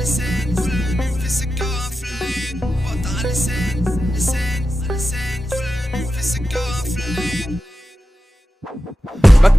بقطع لسان كل مين في سكة قافلين بقطع لسان لسان لسان كل مين في سكة قافلين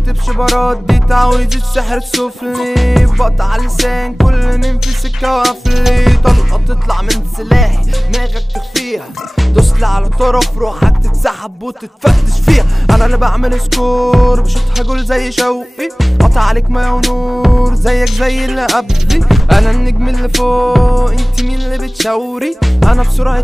بكتب شبارات دي تعويذ السحر السفلي بقطع لسان كل مين في سكة وقفلي. طلقة تطلع من سلاحي دماغك تخفيها. دوسلي على طرف روحك تتسحب وتتفتش فيها. أنا اللي بعمل سكور بشوطها جول زي شوقي. قطع عليك ما ونور زيك زي اللي قبلي. أنا النجم اللي فوق أنت مين اللي بتشاوري؟ أنا بسرعة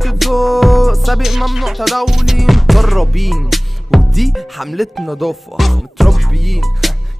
الضوء سابق ممنوع تداولي. مجربين ودي حملة نظافة متربيين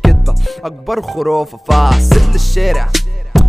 كدبة أكبر خرافة فسيب الشارع.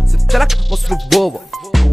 سبت لك مصروف بابا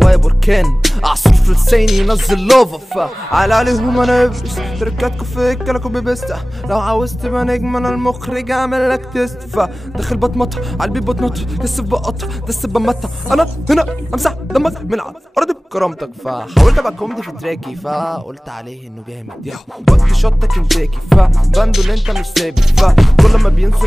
جوايا بركان اعصر في لساني ينزل لافا فعلى عليهم أنا ابلس تركاتكم في كلكم ببستا لو عاوز تبقى نجم أنا المخرج أعمل لك تيست فداخل بتمطر على البيت بتنط كسب بقطع دس بمتع أنا هنا أمسح دمك من ارض بكرامتك. فحاولت أبقى كوميدي في تراكي فقلت عليه إنه جامد. ياهو وقت شطك كنتاكي فباندو اللي أنت مش ثابت فكل ما بينسوا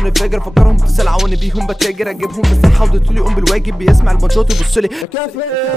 انفجر فكرهم سلعه وأنا بيهم. بتاجر أجيبهم في الساحه وديتولي يقوم بالواجب. بيسمع البنشات ويبص لي.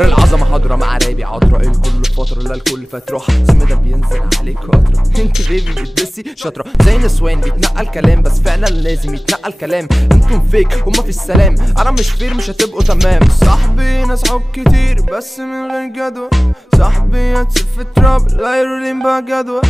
العظمه حاضرة مع رابي عطرة. الكل فتره لا الكل فتروح اسم ده بينزل عليك فتره انت بيبي بتدسي شاطرة. زي نسوان بيتنقل كلام بس فعلا لازم يتنقل كلام. أنتم فيك هما في السلام. أنا مش فير مش هتبقوا تمام. صاحبي ناس حب كتير بس من غير جدوى. صاحبي هتسف تراب لا يرولين بقى جدوى.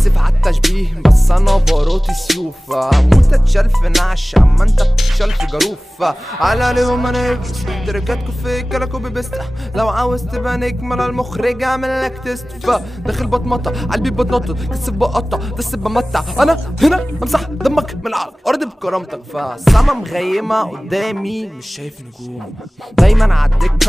اسف على التشبيه بس أنا باروتي سيوف موت اتشال في نعش أما أنت بتتشال في جروف على عليهم أنا نفس تركاتكم في كلكوا ببستا لو عاوز تبقى نجم أنا المخرج أعمل لك تيست فداخل بتمطع على البيت بتنطط كسب بقطع دس بمتع أنا هنا امسح دمك من على الأرض بكرامتك. فالسما مغيمه قدامي مش شايف نجوم. دايما عديك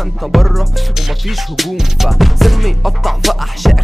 أنت بره ومفيش هجوم. فسلمي يقطع في احشائك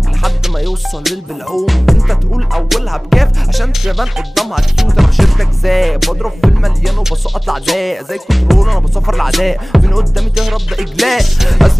يوصل للبلعوم. انت تقول اولها بكاف عشان تبان قدامها كيوت أنا بشدك زي بضرب في المليان وبسقط العداء زي كنترول أنا بسفر العداء من قدامي تهرب ده اجلاء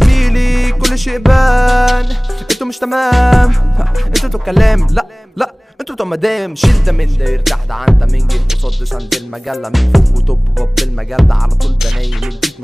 زميلي كل شيء بان. أنتوا مش تمام. أنتوا كلام. لا لا. أنتوا بتوع مدام. شيل ده من ده يرتاح. ده عن من جيب قصاد سند المجلة. من فوق وتوب باب المجلة. على طول ده نايم البيت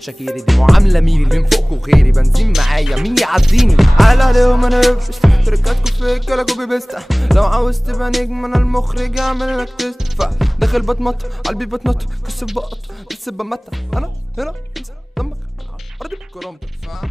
الكل شكيري دي معاملة ميري من فوق وغيري. بنزين معايا مين يعديني؟ على عليهم أنا نفس تركاتكم في كلكوا بيبستا لو عاوز تبقى نجم أنا المخرج أعمل لك تيست فداخل بتمط البيت بتنط كسب بقط. بس بمتع أنا هنا دمك. الأرض بكرامتك فاهم